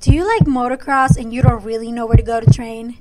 Do you like motocross and you don't really know where to go to train?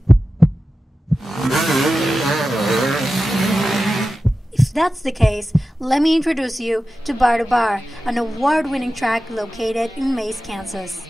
If that's the case, let me introduce you to Bar2Bar, an award winning track located in Mays, Kansas.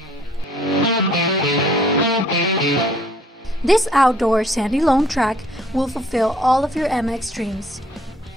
This outdoor sandy loam track will fulfill all of your MX dreams.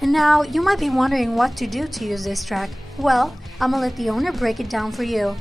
And now you might be wondering what to do to use this track. Well, I'm gonna let the owner break it down for you.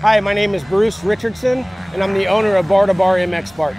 Hi, my name is Bruce Richardson, and I'm the owner of Bar2Bar MX Park.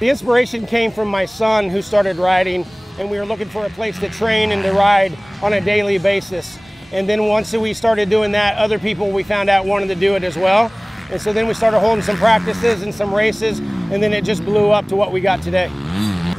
The inspiration came from my son who started riding, and we were looking for a place to train and to ride on a daily basis. And then once we started doing that, other people we found out wanted to do it as well. And so then we started holding some practices and some races, and then it just blew up to what we got today.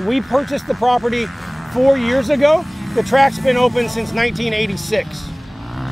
We purchased the property four years ago. The track's been open since 1986.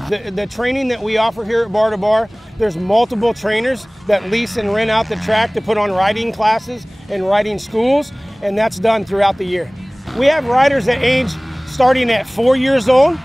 The, the training that we offer here at Bar2Bar, there's multiple trainers that lease and rent out the track to put on riding classes and riding schools, and that's done throughout the year. We have riders that age starting at four years old,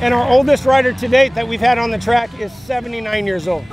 and our oldest rider to date that we've had on the track is 79 years old.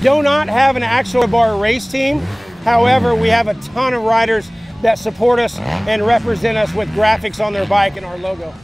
Do not have an actual bar race team. However, we have a ton of riders that support us and represent us with graphics on their bike and our logo.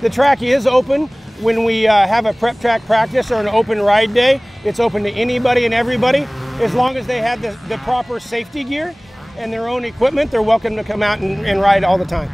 The track is open when we uh, have a prep track practice or an open ride day, it's open to anybody and everybody. As long as they have the, the proper safety gear and their own equipment, they're welcome to come out and, and ride all the time.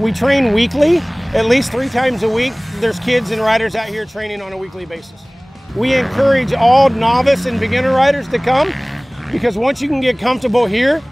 We train weekly, at least three times a week. There's kids and riders out here training on a weekly basis. We encourage all novice and beginner riders to come because once you can get comfortable here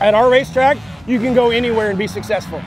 at our racetrack, you can go anywhere and be successful.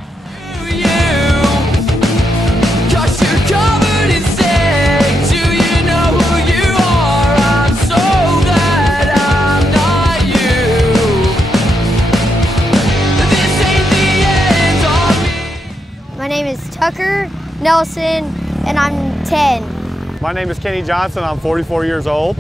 My name is Tucker Nelson and I'm 10. My name is Kenny Johnson. I'm 44 years old.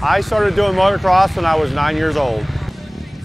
I started doing motocross when I was nine years old.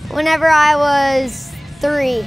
Whenever I was three.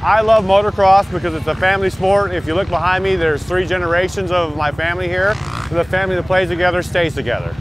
I love motocross because it's a family sport. If you look behind me, there's three generations of my family here. The family that plays together stays together.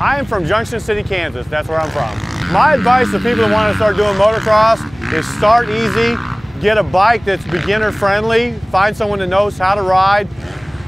I am from Junction City, Kansas. That's where I'm from. My advice to people that want to start doing motocross is start easy, get a bike that's beginner friendly, find someone that knows how to ride,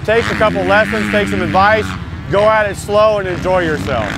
take a couple lessons, take some advice, go at it slow and enjoy yourself.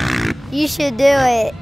You should do it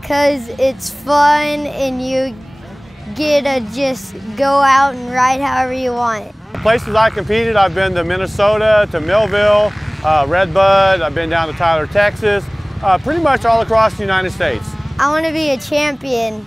because it's fun and you get to just go out and ride however you want. Places I competed, I've been to Minnesota, to Millville, uh, Redbud, I've been down to Tyler, Texas, uh, pretty much all across the United States. I want to be a champion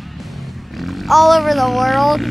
all over the world.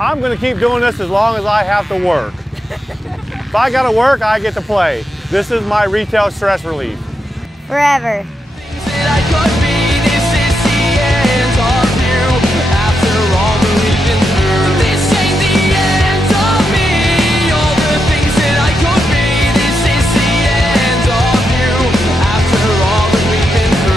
I'm going to keep doing this as long as I have to work. if I got to work, I get to play. This is my retail stress relief. Forever.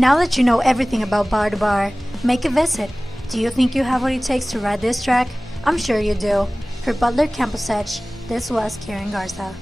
Now that you know everything about Bar2Bar, make a visit. Do you think you have what it takes to ride this track? I'm sure you do. For Butler Campus Edge, this was Karen Garza.